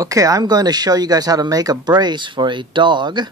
Okay, I'm going to show you guys how to make a brace for a dog.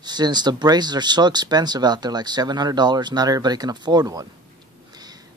Since the braces are so expensive out there, like $700, not everybody can afford one.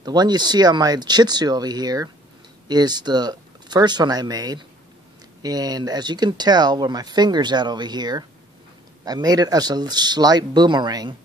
The one you see on my Shih Tzu over here is the first one I made. And as you can tell, where my finger's at over here, I made it as a slight boomerang.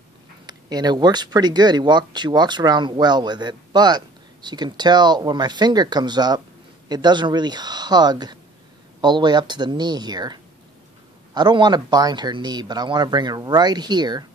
And it works pretty good. He walk, she walks around well with it. But, as you can tell, where my finger comes up, it doesn't really hug all the way up to the knee here. I don't want to bind her knee, but I want to bring it right here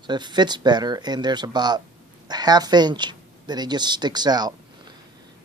so it fits better. And there's about a half inch that it just sticks out.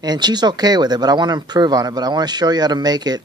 And she's okay with it, but I want to improve on it. But I want to show you how to make it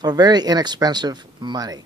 for very inexpensive money.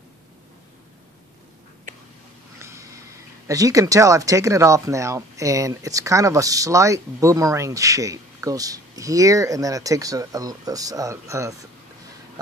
As you can tell, I've taken it off now, and it's kind of a slight boomerang shape. It goes here, and then it takes a, a, a, a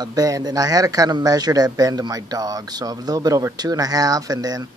a bend and I had to kind of measure that bend of my dog. So a little bit over two and a half and then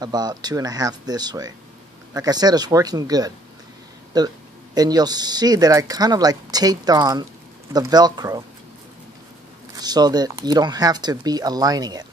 about two and a half this way. Like I said it's working good. The and you'll see that I kind of like taped on the velcro so that you don't have to be aligning it.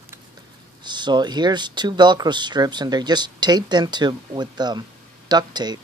So here's two velcro strips and they're just taped into with um, duct tape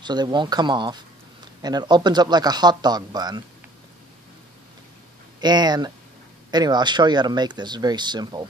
so they won't come off. And it opens up like a hot dog bun. And Anyway, I'll show you how to make this. It's very simple.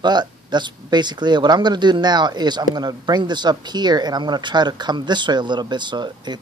But that's basically it. What I'm going to do now is I'm going to bring this up here and I'm going to try to come this way a little bit so it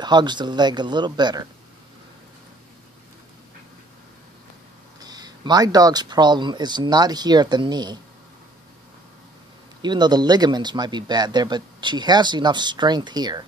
hugs the leg a little better. My dog's problem is not here at the knee. Even though the ligaments might be bad there, but she has enough strength here.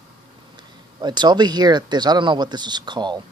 It's over here at this, I don't know what this is called.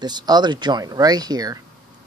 This other joint right here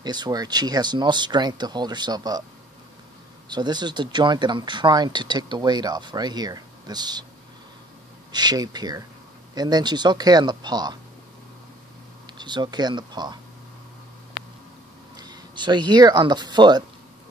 is where she has no strength to hold herself up. So this is the joint that I'm trying to take the weight off right here. This shape here. And then she's okay on the paw. She's okay on the paw. So here on the foot,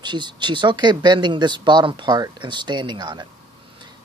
she's she's okay bending this bottom part and standing on it.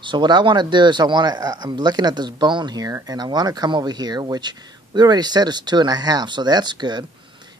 So what I want to do is I want to I'm looking at this bone here and I want to come over here, which we already said is two and a half, so that's good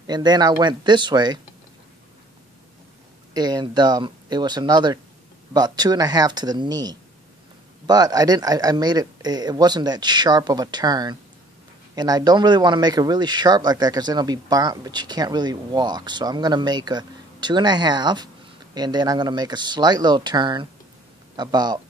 and then I went this way. And um, it was another about two and a half to the knee. But I didn't I, I made it it wasn't that sharp of a turn. And I don't really want to make it really sharp like that because then it'll be bound, but you can't really walk. So I'm gonna make a two and a half and then I'm gonna make a slight little turn about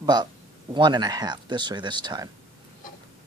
about one and a half this way this time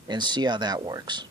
and see how that works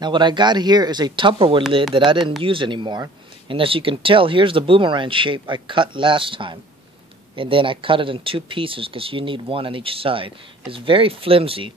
now what I got here is a Tupperware lid that I didn't use anymore. And as you can tell, here's the boomerang shape I cut last time. And then I cut it in two pieces because you need one on each side. It's very flimsy.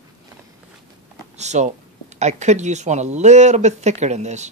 So I could use one a little bit thicker than this.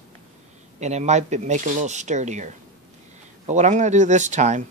And it might be, make it a little sturdier. But what I'm going to do this time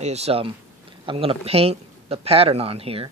is um, I'm going to paint the pattern on here.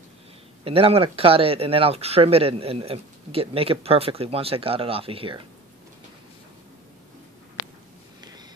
And then I'm going to cut it and then I'll trim it and, and, and get make it perfectly once I got it off of here.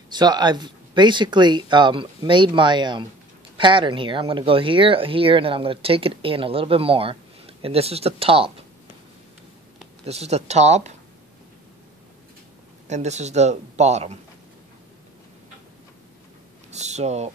So I've basically um, made my um, pattern here. I'm going to go here, here, and then I'm going to take it in a little bit more. And this is the top. This is the top. And this is the bottom. So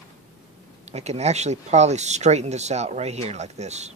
I can actually probably straighten this out right here like this.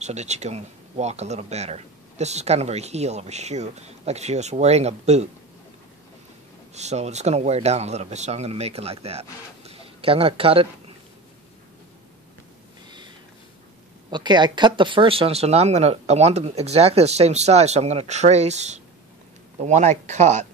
So that you can walk a little better. This is kind of a heel of a shoe, like if you was wearing a boot. So it's going to wear down a little bit, so I'm going to make it like that. Okay, I'm going to cut it. Okay, I cut the first one, so now I'm going to, I want them exactly the same size, so I'm going to trace the one I cut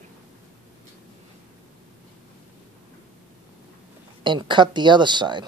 and cut the other side.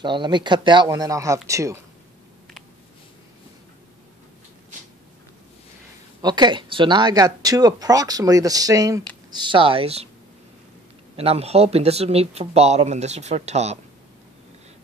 So let me cut that one, then I'll have two. Okay, so now I got two approximately the same size. And I'm hoping, this is me for bottom and this is for top.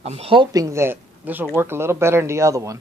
I'm hoping that this will work a little better than the other one.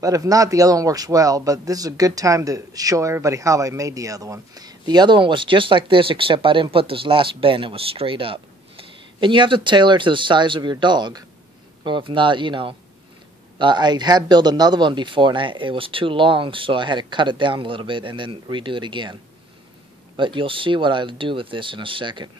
But if not, the other one works well. But this is a good time to show everybody how I made the other one. The other one was just like this, except I didn't put this last bend. It was straight up. And you have to tailor to the size of your dog. Or if not, you know, Uh, I had built another one before and I, it was too long so I had to cut it down a little bit and then redo it again. But you'll see what I'll do with this in a second.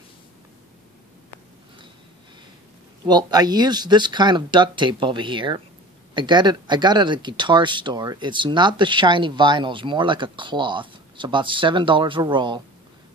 Well, I used this kind of duct tape over here. I got it I got it at a guitar store. It's not the shiny vinyl, it's more like a cloth. It's about seven dollars a roll,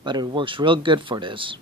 but it works real good for this.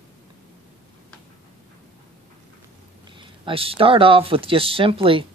I start off with just simply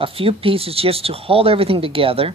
a few pieces just to hold everything together.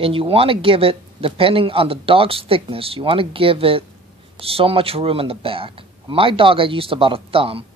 And you want to give it depending on the dog's thickness you want to give it so much room in the back. My dog I used about a thumb.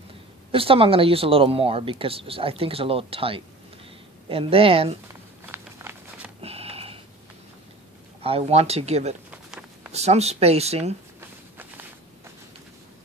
This time I'm going to use a little more because I think it's a little tight. And then I want to give it some spacing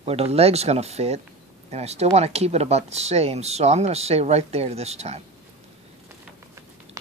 where the leg's going to fit and I still want to keep it about the same so I'm going to say right there this time.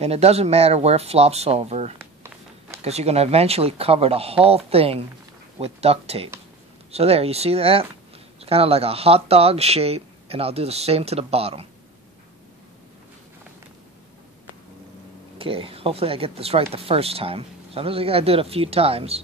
And it doesn't matter where it flops over because you're going to eventually cover the whole thing with duct tape. So there you see that? It's kind of like a hot dog shape and I'll do the same to the bottom. Okay hopefully I get this right the first time. Sometimes you gotta do it a few times.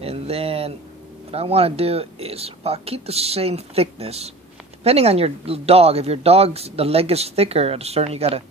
And then what I want to do is I'll keep the same thickness depending on your dog, if your dog's the leg is thicker at a certain, you gotta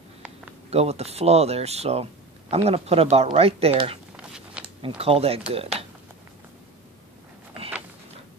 go with the flow there. So I'm gonna put about right there and call that good.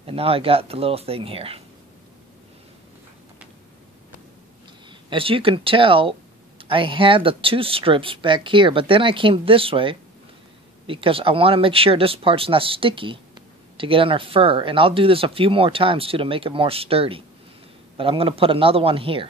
And now I got the little thing here. As you can tell, I had the two strips back here, but then I came this way because I want to make sure this part's not sticky to get on her fur. And I'll do this a few more times too to make it more sturdy. But I'm going to put another one here.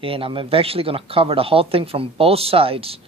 And I'm eventually going to cover the whole thing from both sides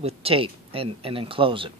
with tape and, and then close it.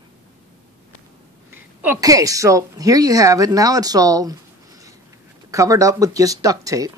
Okay, so here you have it. Now it's all covered up with just duct tape.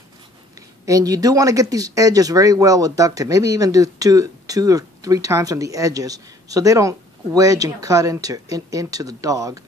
And you do want to get these edges very well with duct tape. Maybe even do two, two or three times on the edges so they don't wedge and cut into in, into the dog,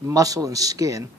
muscle and skin.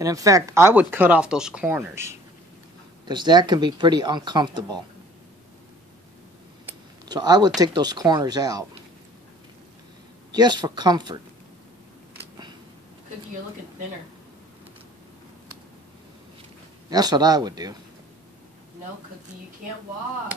And in fact, I would cut off those corners because that can be pretty uncomfortable. So I would take those corners out just for comfort. Cookie, you're looking thinner. That's what I would do. No, Cookie, you can't walk.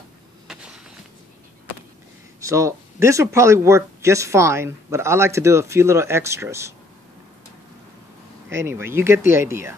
So this will probably work just fine, but I like to do a few little extras. Anyway, you get the idea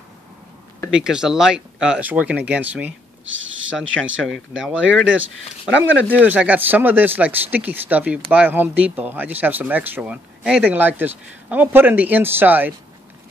because the light uh, is working against me. Sunshine so now. Well, here it is. What I'm gonna do is I got some of this like sticky stuff you buy at Home Depot. I just have some extra one. Anything like this, I'm gonna put in the inside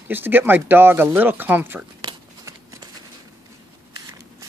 just to get my dog a little comfort.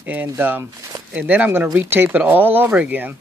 And um, and then I'm gonna retape it all over again.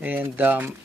And um,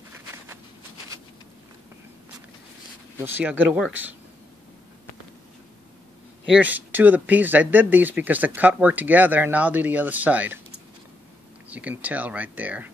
you'll see how good it works. Here's two of the pieces. I did these because the cut worked together and now I'll do the other side. As you can tell right there.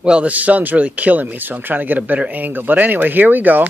Well, the sun's really killing me, so I'm trying to get a better angle. But anyway, here we go.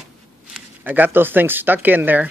I got those things stuck in there.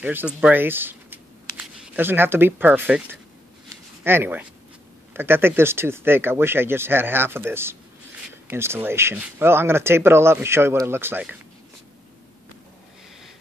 Here's the brace. Doesn't have to be perfect. Anyway. In fact, I think this is too thick. I wish I just had half of this installation. Well, I'm going to tape it all up and show you what it looks like.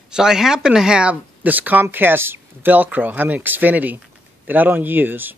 So I happen to have this Comcast Velcro, I mean Xfinity, that I don't use.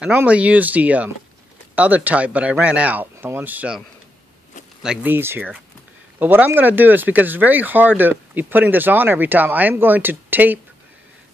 I normally use the um, other type, but I ran out. The ones uh, like these here. But what I'm going to do is, because it's very hard to be putting this on every time, I am going to tape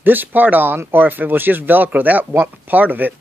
this part on, or if it was just Velcro, that one part of it,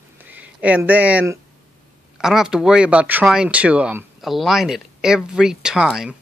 and then I don't have to worry about trying to um, align it every time.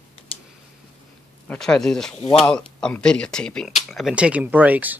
I'll try to do this while I'm videotaping. I've been taking breaks.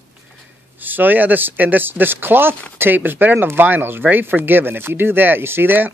So yeah, this and this this cloth tape is better than the vinyl. It's very forgiving. If you do that, you see that?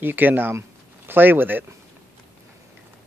You can um, play with it.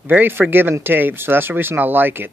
Very forgiving tape, so that's the reason I like it.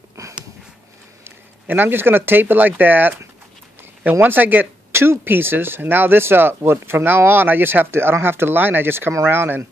And I'm just gonna tape it like that. And once I get two pieces, now this uh, well, from now on, I just have to. I don't have to line. I just come around and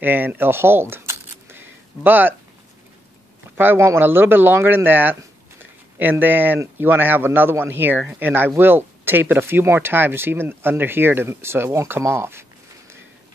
and it'll hold. But I probably want one a little bit longer than that. And then you want to have another one here. And I will tape it a few more times, even under here, to, so it won't come off.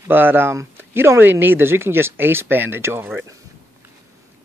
But um, you don't really need this. You can just ace bandage over it.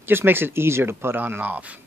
Just makes it easier to put on and off.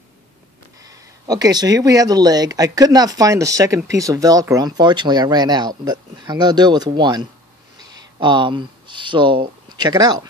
Okay, so here we have the leg. I could not find the second piece of Velcro. Unfortunately, I ran out, but I'm going to do it with one. Um, so, check it out.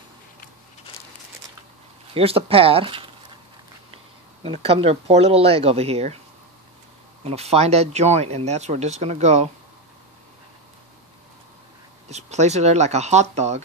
Here's the pad. I'm going to come to her poor little leg over here. I'm going to find that joint, and that's where this is going to go. Just place it there like a hot dog.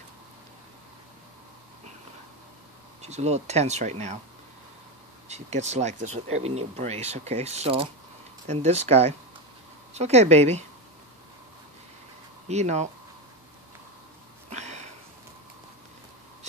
She's a little tense right now. She gets like this with every new brace. Okay, so then this guy. It's okay, baby. You know.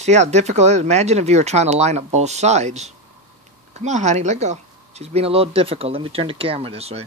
See how difficult it is? Imagine if you were trying to line up both sides. Come on, honey, let go. She's being a little difficult. Let me turn the camera this way.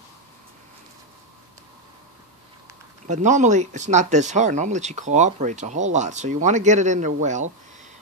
But normally, it's not this hard. Normally, she cooperates a whole lot. So you want to get it in there well.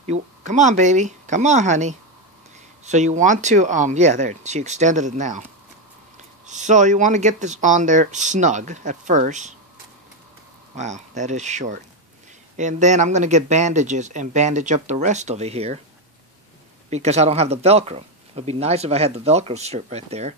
You Come on, baby. Come on, honey. So you want to, um, yeah, there. She extended it now. So you want to get this on there snug at first. Wow, that is short. And then I'm going to get bandages and bandage up the rest over here. Because I don't have the Velcro. It would be nice if I had the Velcro strip right there.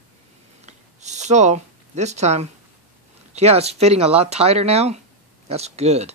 So, this time See how it's fitting a lot tighter now? That's good.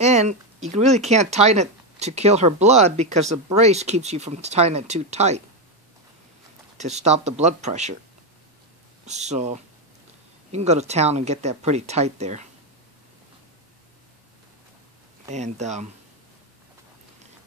And you really can't tighten it to kill her blood because the brace keeps you from tightening it too tight to stop the blood pressure. So you can go to town and get that pretty tight there. And um,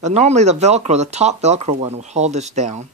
but normally the Velcro, the top Velcro one will hold this down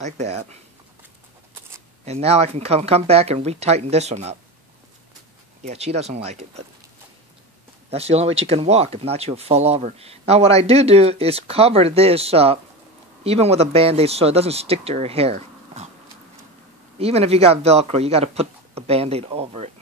like that. And now I can come come back and retighten this one up. Yeah, she doesn't like it, but that's the only way she can walk. If not, she'll fall over. Now what I do do is cover this up, even with a band-aid so it doesn't stick to her hair. Even if you got Velcro, you got to put a band-aid over it.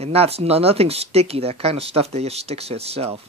And not nothing sticky, that kind of stuff that just sticks to itself.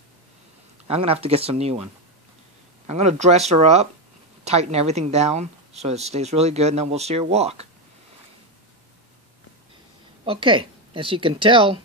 I'm going to have to get some new one. I'm going to dress her up, tighten everything down, so it stays really good and then we'll see her walk. Okay, as you can tell,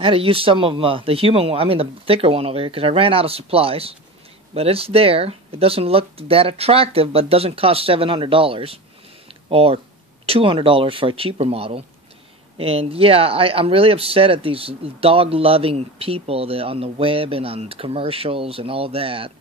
I had to use some of uh, the human one, I mean the thicker one over here because I ran out of supplies. But it's there. It doesn't look that attractive, but doesn't cost $700 or $200 for a cheaper model. And yeah, I, am really upset at these dog loving people that on the web and on commercials and all that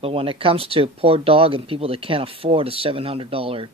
but when it comes to poor dog and people that can't afford a $700,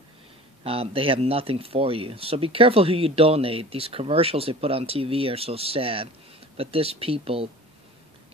um, they have nothing for you. So be careful who you donate. These commercials they put on TV are so sad. But this people,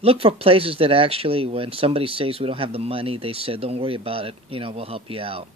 look for places that actually, when somebody says we don't have the money, they said, don't worry about it, you know, we'll help you out.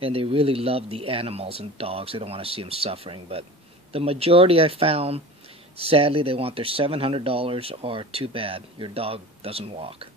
And they really love the animals and dogs. They don't want to see them suffering. But the majority I found, sadly, they want their $700 or too bad, your dog doesn't walk.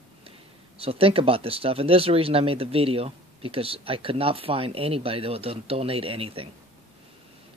So think about this stuff. And this is the reason I made the video. Because I could not find anybody that would donate anything.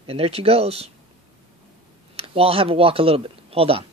And there she goes. Well, I'll have her walk a little bit. Hold on.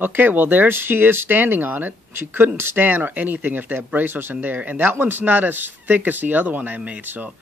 Okay, well, there she is standing on it. She couldn't stand or anything if that brace was in there. And that one's not as thick as the other one I made. So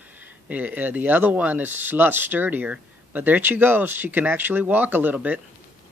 uh, the other one is a lot sturdier. But there she goes. She can actually walk a little bit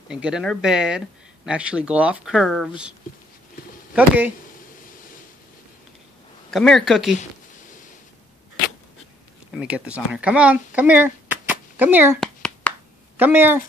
and get in her bed and actually go off curves Cookie. Come here, Cookie. Let me get this on her. Come on. Come here. Come here. Come here.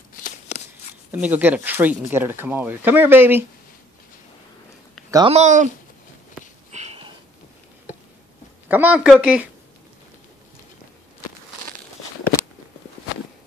Let me go get a treat and get her to come over here. Come here, baby. Come on. Come on, Cookie.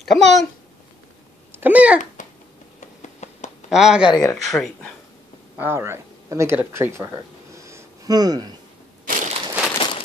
Come on. Come here. I gotta get a treat. All right. Let me get a treat for her. Hmm.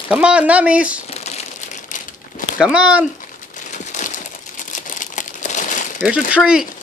Come on, nummies. Come on. Here's a treat.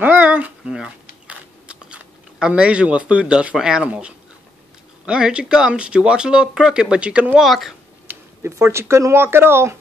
Oh, yeah. Amazing what food does for animals. Well, here she comes. She walks a little crooked, but she can walk. Before she couldn't walk at all.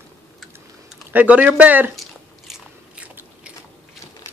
Hey, go to your bed.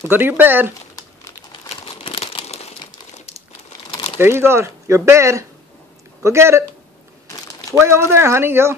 Go to your bed. There you go. Your bed. Go get it. It's way over there, honey. Go.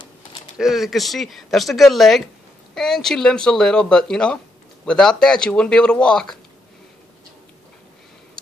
As you can see, that's the good leg. And she limps a little, but you know, without that, you wouldn't be able to walk.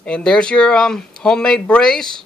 And there's your um, homemade brace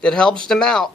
that helps them out.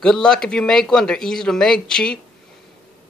Good luck if you make one. They're easy to make, cheap.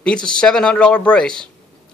Beats a $700 brace.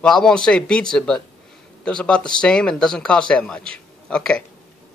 Well, I won't say beats it, but does about the same and doesn't cost that much. Okay.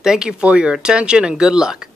Thank you for your attention and good luck.